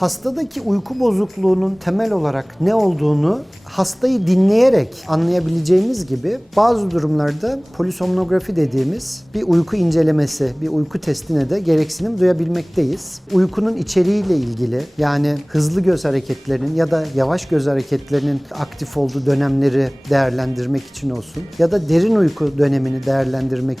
Hastadaki uyku bozukluğunun temel olarak ne olduğunu hastayı dinleyerek anlayabileceğimiz gibi bazı durumlarda polisomnografi dediğimiz bir uyku incelemesi, bir uyku testine de gereksinim duyabilmekteyiz. Uykunun içeriğiyle ilgili yani hızlı göz hareketlerinin ya da yavaş göz hareketlerinin aktif olduğu dönemleri değerlendirmek için olsun ya da derin uyku dönemini değerlendirmek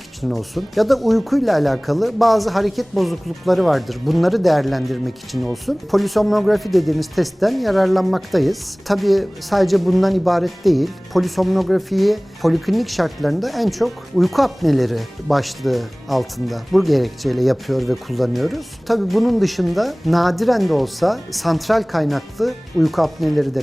için olsun ya da uykuyla alakalı bazı hareket bozuklukları vardır. Bunları değerlendirmek için olsun. Polisomnografi dediğimiz testten yararlanmaktayız. Tabii sadece bundan ibaret değil. Polisomnografiyi poliklinik şartlarında en çok uyku apneleri başlığı altında bu gerekçeyle yapıyor ve kullanıyoruz. Tabii bunun dışında nadiren de olsa santral kaynaklı uyku apneleri de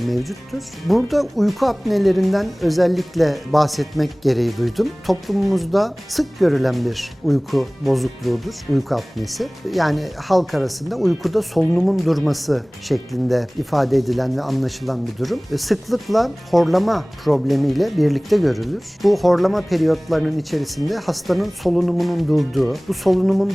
mevcuttur. Burada uyku apnelerinden özellikle bahsetmek gereği duydum. Toplumumuzda sık görülen bir uyku bozukluğudur, uyku apnesi. Yani halk arasında uykuda solunumun durması şeklinde ifade edilen ve anlaşılan bir durum. Sıklıkla horlama problemiyle birlikte görülür. Bu horlama periyotlarının içerisinde hastanın solunumunun durduğu, bu solunumun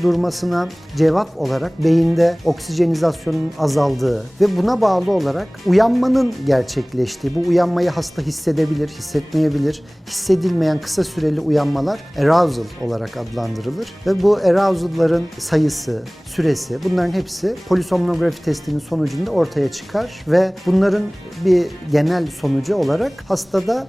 durmasına cevap olarak beyinde oksijenizasyonun azaldığı ve buna bağlı olarak uyanmanın gerçekleştiği, bu uyanmayı hasta hissedebilir, hissetmeyebilir. Hissedilmeyen kısa süreli uyanmalar arousal olarak adlandırılır ve bu arousal'ların sayısı, süresi bunların hepsi polisomnografi testinin sonucunda ortaya çıkar ve bunların bir genel sonucu olarak hastada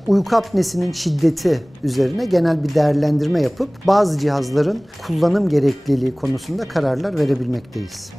uyku apnesinin şiddeti üzerine genel bir değerlendirme yapıp bazı cihazların kullanım gerekliliği konusunda kararlar verebilmekteyiz.